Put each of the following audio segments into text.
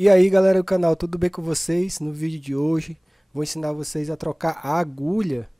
E aí galera do canal, tudo bem com vocês? No vídeo de hoje vou ensinar vocês a trocar a agulha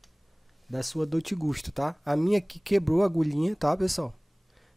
da sua Dolce Gusto, tá? A minha aqui quebrou a agulhinha, tá pessoal?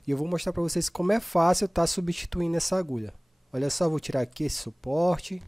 E eu vou mostrar pra vocês como é fácil estar tá substituindo essa agulha. Olha só, vou tirar aqui esse suporte.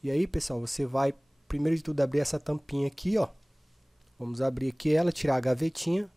E aí pessoal, você vai primeiro de tudo abrir essa tampinha aqui, ó. Vamos abrir aqui ela, tirar a gavetinha.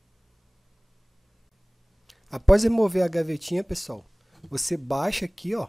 Após remover a gavetinha, pessoal, você baixa aqui, ó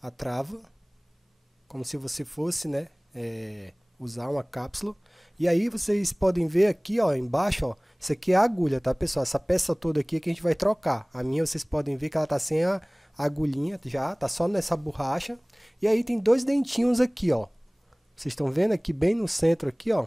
a trava, como se você fosse, né, é, usar uma cápsula. E aí vocês podem ver aqui, ó, embaixo, ó, isso aqui é a agulha, tá, pessoal? Essa peça toda aqui é que a gente vai trocar. A minha vocês podem ver que ela tá sem a agulhinha já, tá só nessa borracha. E aí tem dois dentinhos aqui, ó. Vocês estão vendo aqui bem no centro aqui, ó.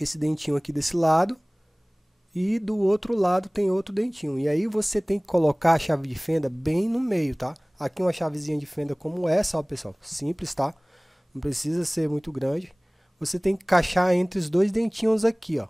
Esse dentinho aqui desse lado. E do outro lado tem outro dentinho. E aí você tem que colocar a chave de fenda bem no meio, tá? Aqui uma chavezinha de fenda como essa, ó, pessoal. Simples, tá? Não precisa ser muito grande. Você tem que encaixar entre os dois dentinhos aqui, ó.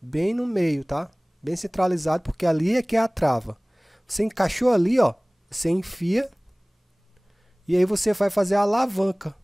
Bem no meio, tá? Bem centralizado, porque ali é que é a trava. Você encaixou ali, ó. Você enfia. E aí você vai fazer a alavanca.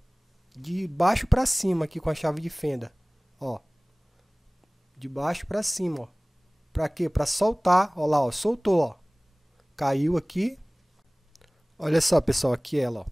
De baixo para cima aqui com a chave de fenda. Ó. De baixo para cima, ó. Pra quê? Pra soltar. Ó lá, ó. Soltou, ó. Caiu aqui. Olha só, pessoal, aqui ela, ó.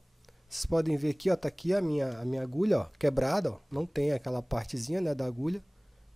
Vocês podem ver aqui, ó, tá aqui a minha, a minha agulha, ó, quebrada, ó. Não tem aquela partezinha, né, da agulha.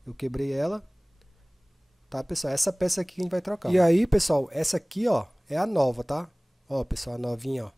Eu quebrei ela. Tá, pessoal? Essa peça aqui que a gente vai trocar. E aí, pessoal, essa aqui, ó, é a nova, tá? Ó, pessoal, a novinha, ó.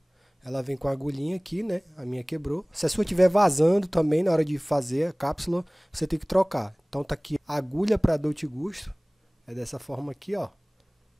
Ela vem com a agulhinha aqui, né? A minha quebrou. Se a sua estiver vazando também na hora de fazer a cápsula, você tem que trocar. Então tá aqui agulha para Dolce Gusto. É dessa forma aqui, ó.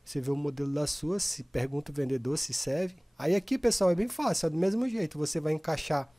Você vê o modelo da sua, se pergunta o vendedor se serve. Aí aqui, pessoal, é bem fácil, é do mesmo jeito. Você vai encaixar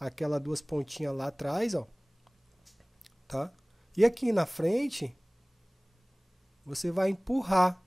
aquelas duas pontinhas lá atrás, ó. Tá? E aqui na frente, você vai empurrar.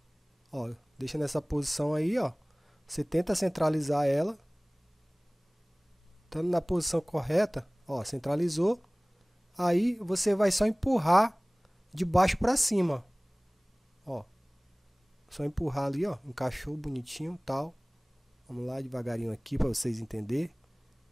Ó, deixa nessa posição aí, ó. Você tenta centralizar ela. Estando na posição correta, ó, centralizou. Aí você vai só empurrar de baixo para cima. Só empurrar ali, ó. Encaixou bonitinho, tal. Vamos lá devagarinho aqui para vocês entenderem.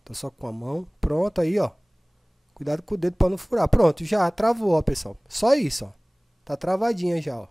Tô só com a mão. Pronto aí, ó. Cuidado com o dedo para não furar. Pronto, já travou, ó, pessoal. Só isso, ó. Tá travadinha já, ó.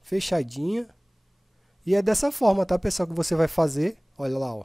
Fechadinha. E é dessa forma, tá, pessoal, que você vai fazer. Olha lá, ó.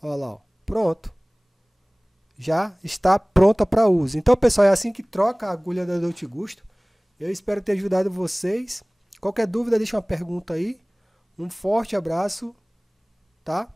Olha lá, ó. Pronto. Já está pronta para uso. Então, pessoal, é assim que troca a agulha da Dolce Gusto. Eu espero ter ajudado vocês. Qualquer dúvida, deixa uma pergunta aí. Um forte abraço, tá?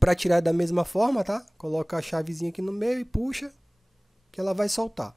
Para tirar da mesma forma, tá? Coloca a chavezinha aqui no meio e puxa, que ela vai soltar.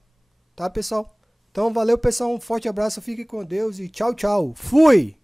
Tá, pessoal? Então, valeu, pessoal. Um forte abraço, fique com Deus e tchau, tchau. Fui!